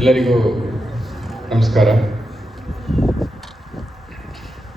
ಎಲ್ಲರಿಗೂ ನಮಸ್ಕಾರ.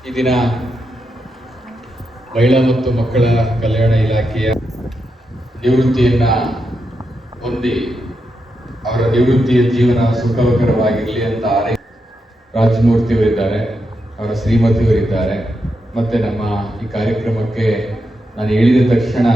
ಈ ದಿನ ಮಹಿಳಾ ಮತ್ತು ಮಕ್ಕಳ ಕಲ್ಯಾಣ ಇಲಾಖೆಯ ನಿವೃತ್ತಿಯನ್ನ ಹೊಂದಿ ಅವರ ನಿವೃತ್ತಿಯ ಜೀವನ ಸುಖಕರವಾಗಿರಲಿ ಅಂತ ಆರೈ ರಾಜಮೂರ್ತಿಯವರಿದ್ದಾರೆ, ಅವರ ಶ್ರೀಮತಿಯವರಿದ್ದಾರೆ. ಮತ್ತೆ ನಮ್ಮ ಈ ಕಾರ್ಯಕ್ರಮಕ್ಕೆ ನಾನು ಹೇಳಿದ ತಕ್ಷಣ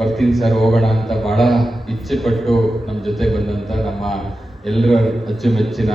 ಬರ್ತೀನಿ ಸರ್, ಹೋಗೋಣ ಅಂತ ಬಹಳ ಇಚ್ಛೆ ಪಟ್ಟು ನಮ್ಮ ಜೊತೆ ಎಲ್ಲರ ಅಚ್ಚುಮೆಚ್ಚಿನ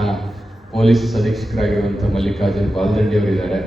ಪೊಲೀಸ್ ಅಧೀಕ್ಷಕರಾಗಿರುವಂಥ ಮಲ್ಲಿಕಾರ್ಜುನ್ ಬಾಲ್ದಂಡಿ ಅವರಿದ್ದಾರೆ.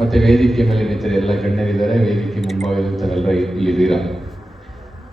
ಮತ್ತೆ ವೇದಿಕೆ ಮೇಲೆ ನಿಂತಿರೋ ಎಲ್ಲ ಗಣ್ಯರಿದ್ದಾರೆ. ವೇದಿಕೆ ಮುಂಭಾಗದಲ್ಲರೆಲ್ಲ ಇಲ್ಲಿದ್ದೀರಾ?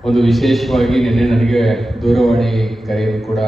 ಒಂದು ವಿಶೇಷವಾಗಿ ನಿನ್ನೆ ನನಗೆ ದೂರವಾಣಿ ಕರೆಯನ್ನು ಕೂಡ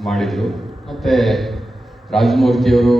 ಮಾಡಿದ್ರು. ಮತ್ತೆ ರಾಜಮೂರ್ತಿಯವರು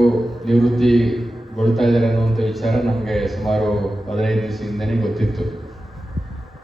ನಿವೃತ್ತಿಗೊಳ್ತಾ ಇದ್ದಾರೆ ಅನ್ನುವಂಥ ವಿಚಾರ ನಮಗೆ ಸುಮಾರು ಹದಿನೈದು ದಿವಸದಿಂದನೇ ಗೊತ್ತಿತ್ತು.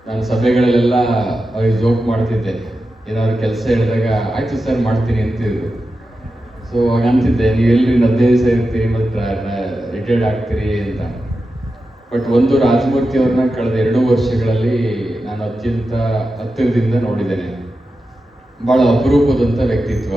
ನಾನು ಸಭೆಗಳಲ್ಲೆಲ್ಲ ಅವ್ರಿಗೆ ಜೋಕ್ ಮಾಡ್ತಿದ್ದೆ. ಏನಾದ್ರು ಕೆಲಸ ಹೇಳಿದಾಗ, ಆಯ್ತು ಸರ್, ಮಾಡ್ತೀನಿ ಅಂತಿದ್ರು ಸೊ ಆಗ ಅಂತಿದ್ದೆ, ನೀವು ಎಲ್ರಿ ಹದಿನೈದು ದಿವಸ ಇರ್ತೀರಿ ಮತ್ತು ರಿಟೈರ್ಡ್ ಆಗ್ತೀರಿ ಅಂತ. ಬಟ್ ಒಂದು ರಾಜಮೂರ್ತಿ ಅವ್ರನ್ನ ಕಳೆದ ಎರಡು ವರ್ಷಗಳಲ್ಲಿ ನಾನು ಅತ್ಯಂತ ಹತ್ತಿರದಿಂದ ನೋಡಿದ್ದೇನೆ. ಬಹಳ ಅಪರೂಪದಂಥ ವ್ಯಕ್ತಿತ್ವ.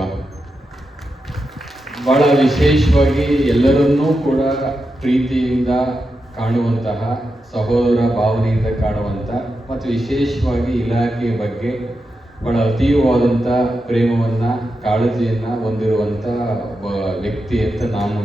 ಬಹಳ ವಿಶೇಷವಾಗಿ ಎಲ್ಲರನ್ನೂ ಕೂಡ ಪ್ರೀತಿಯಿಂದ ಕಾಣುವಂತಹ ಸಹೋದರ ಭಾವನೆಯಿಂದ ಕಾಣುವಂತ ಮತ್ತು ವಿಶೇಷವಾಗಿ ಇಲಾಖೆಯ ಬಗ್ಗೆ ಬಹಳ ಅತೀವವಾದಂಥ ಪ್ರೇಮವನ್ನ, ಕಾಳಜಿಯನ್ನ ಹೊಂದಿರುವಂತ, ಒಬ್ಬ ವ್ಯಕ್ತಿ ಅಂತ ನಾನು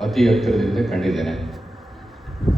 ಅತಿ ಹತ್ತಿರದಿಂದ ಕಂಡಿದ್ದೇನೆ.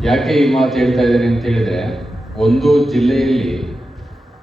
ಯಾಕೆ ಈ ಮಾತು ಹೇಳ್ತಾ ಇದ್ದೇನೆ ಅಂತ ಹೇಳಿದ್ರೆ, ಒಂದು ಜಿಲ್ಲೆಯಲ್ಲಿ,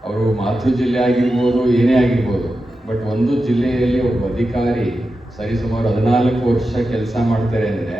ಅವರು ಮಾತೃ ಜಿಲ್ಲೆ ಆಗಿರ್ಬೋದು, ಏನೇ ಆಗಿರ್ಬೋದು, ಬಟ್ ಒಂದು ಜಿಲ್ಲೆಯಲ್ಲಿ ಒಬ್ಬ ಅಧಿಕಾರಿ ಸರಿಸುಮಾರು ಹದಿನಾಲ್ಕು ವರ್ಷ ಕೆಲಸ ಮಾಡ್ತಾರೆ ಅಂದರೆ,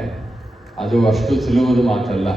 ಅದು ಅಷ್ಟು ಸುಲಭದ ಮಾತಲ್ಲ.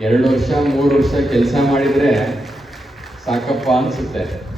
ಎರಡು ವರ್ಷ, ಮೂರು ವರ್ಷ ಕೆಲಸ ಮಾಡಿದರೆ ಸಾಕಪ್ಪ ಅನ್ಸುತ್ತೆ.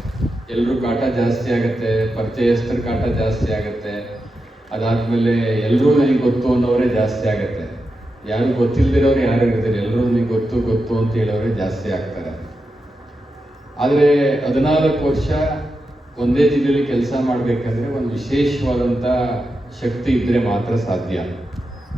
ಎಲ್ರೂ ಕಾಟ ಜಾಸ್ತಿ ಆಗುತ್ತೆ, ಪರಿಚಯಸ್ಥರ ಕಾಟ ಜಾಸ್ತಿ ಆಗುತ್ತೆ. ಅದಾದ್ಮೇಲೆ ಎಲ್ಲರೂ ನನಗೆ ಗೊತ್ತು ಅನ್ನೋರೇ ಜಾಸ್ತಿ ಆಗುತ್ತೆ. ಯಾರು ಗೊತ್ತಿಲ್ದಿರೋರು ಯಾರು ಇರ್ತಾರೆ? ಎಲ್ಲರೂ ನನಗೆ ಗೊತ್ತು ಗೊತ್ತು ಅಂತ ಹೇಳೋರೇ ಜಾಸ್ತಿ ಆಗ್ತಾರೆ. ಆದರೆ ಹದಿನಾಲ್ಕು ವರ್ಷ ಒಂದೇ ಜಿಲ್ಲೆಯಲ್ಲಿ ಕೆಲಸ ಮಾಡಬೇಕಂದ್ರೆ ಒಂದು ವಿಶೇಷವಾದಂಥ ಶಕ್ತಿ ಇದ್ದರೆ ಮಾತ್ರ ಸಾಧ್ಯ.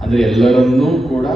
ಅಂದ್ರೆ ಎಲ್ಲರನ್ನೂ ಕೂಡ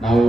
ನಾವು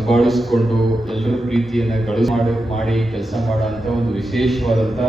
ಸಂಭಾಳಿಸ್ಕೊಂಡು ಎಲ್ಲರ ಪ್ರೀತಿಯನ್ನ ಗಳಿಸ್ ಮಾಡಿ ಮಾಡಿ ಕೆಲಸ ಮಾಡುವಂತ ಒಂದು ವಿಶೇಷವಾದಂತ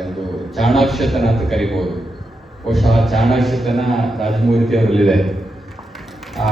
ಒಂದು ಚಾಣಾಕ್ಷತನ ಅಂತ ಕರಿಬಹುದು ಬಹುಶಃ ಆ ಚಾಣಾಕ್ಷತನ ರಾಜಮೂರ್ತಿ ಅವರಲ್ಲಿದೆ.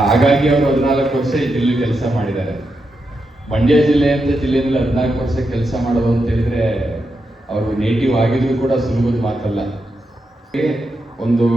ಹಾಗಾಗಿ ಅವರು ಹದಿನಾಲ್ಕು ವರ್ಷ ಈ ಜಿಲ್ಲೆ ಕೆಲಸ ಮಾಡಿದ್ದಾರೆ. ಮಂಡ್ಯ ಜಿಲ್ಲೆ ಅಂತ ಜಿಲ್ಲೆಯಲ್ಲಿ ಹದಿನಾಲ್ಕು ವರ್ಷ ಕೆಲಸ ಮಾಡೋದು ಅಂತ ಹೇಳಿದ್ರೆ ಅವರು ನೇಟಿವ್ ಆಗಿದ್ರು ಕೂಡ ಸುಲಭದ ಮಾತಲ್ಲ. ಒಂದು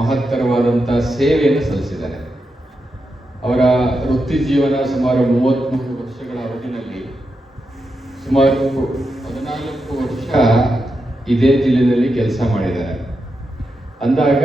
ಮಹತ್ತರವಾದಂತ ಸೇವೆಯನ್ನು ಸಲ್ಲಿಸಿದ್ದಾರೆ. ಅವರ ವೃತ್ತಿ ಜೀವನ ಸುಮಾರು ಮೂವತ್ಮೂರು ವರ್ಷಗಳ ಅವಧಿನಲ್ಲಿ ಸುಮಾರು ಹದಿನಾಲ್ಕು ವರ್ಷ ಇದೇ ಜಿಲ್ಲೆಯಲ್ಲಿ ಕೆಲಸ ಮಾಡಿದ್ದಾರೆ. ಅಂದಾಗ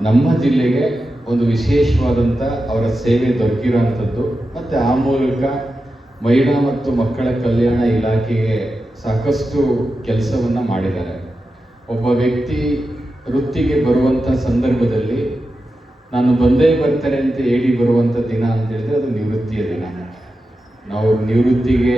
ನಮ್ಮ ಜಿಲ್ಲೆಗೆ ಒಂದು ವಿಶೇಷವಾದಂಥ ಅವರ ಸೇವೆ ದೊರಕಿರೋಂಥದ್ದು ಮತ್ತು ಆ ಮೂಲಕ ಮಹಿಳಾ ಮತ್ತು ಮಕ್ಕಳ ಕಲ್ಯಾಣ ಇಲಾಖೆಗೆ ಸಾಕಷ್ಟು ಕೆಲಸವನ್ನು ಮಾಡಿದ್ದಾರೆ. ಒಬ್ಬ ವ್ಯಕ್ತಿ ವೃತ್ತಿಗೆ ಬರುವಂಥ ಸಂದರ್ಭದಲ್ಲಿ ನಾನು ಬಂದೇ ಬರ್ತಾರೆ ಅಂತ ಹೇಳಿ ಬರುವಂಥ ದಿನ ಅಂತ ಹೇಳಿದ್ರೆ ಅದು ನಿವೃತ್ತಿಯ ದಿನ. ನಾವು ನಿವೃತ್ತಿಗೆ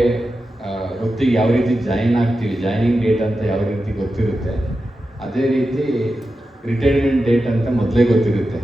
ವೃತ್ತಿಗೆ ಯಾವ ರೀತಿ ಜಾಯಿನ್ ಆಗ್ತೀವಿ ಜಾಯ್ನಿಂಗ್ ಡೇಟ್ ಅಂತ ಯಾವ ರೀತಿ ಗೊತ್ತಿರುತ್ತೆ, ಅದೇ ರೀತಿ ರಿಟೈರ್ಮೆಂಟ್ ಡೇಟ್ ಅಂತ ಮೊದಲೇ ಗೊತ್ತಿರುತ್ತೆ.